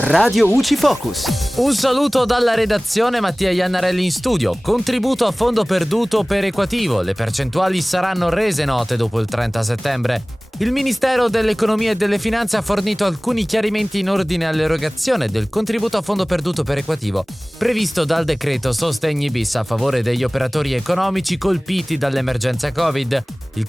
Radio UCI Focus. Un saluto dalla redazione Mattia Iannarelli in studio. Contributo a fondo perduto perequativo. Le percentuali saranno rese note dopo il 30 settembre. Il Ministero dell'Economia e delle Finanze ha fornito alcuni chiarimenti in ordine all'erogazione del contributo a fondo perduto perequativo, previsto dal decreto Sostegni bis a favore degli operatori economici colpiti dall'emergenza Covid. Il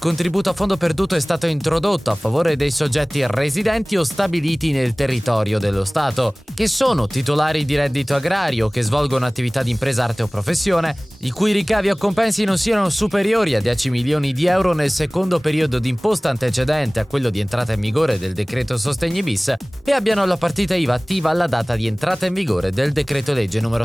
contributo a fondo perduto è stato introdotto a favore dei soggetti residenti o stabiliti nel territorio dello Stato, che sono titolari di reddito agrario, che svolgono attività di impresa, arte o professione, i cui ricavi o compensi non siano superiori a 10 milioni di euro nel secondo periodo d'imposta antecedente a quello di entrata in vigore del decreto Sostegni bis e abbiano la partita IVA attiva alla data di entrata in vigore del decreto legge numero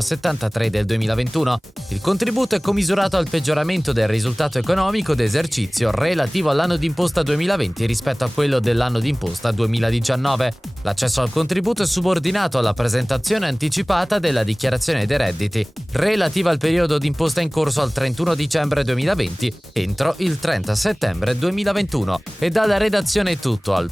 73 del 2021. Il contributo è commisurato al peggioramento del risultato economico d'esercizio relativo all'anno d'imposta 2020 rispetto a quello dell'anno d'imposta 2019. L'accesso al contributo è subordinato alla presentazione anticipata della dichiarazione dei redditi relativa al periodo d'imposta in corso al 31 dicembre 2020 entro il 30 settembre 2021. E dalla redazione è tutto, al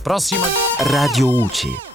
prossimo... Radio UCI.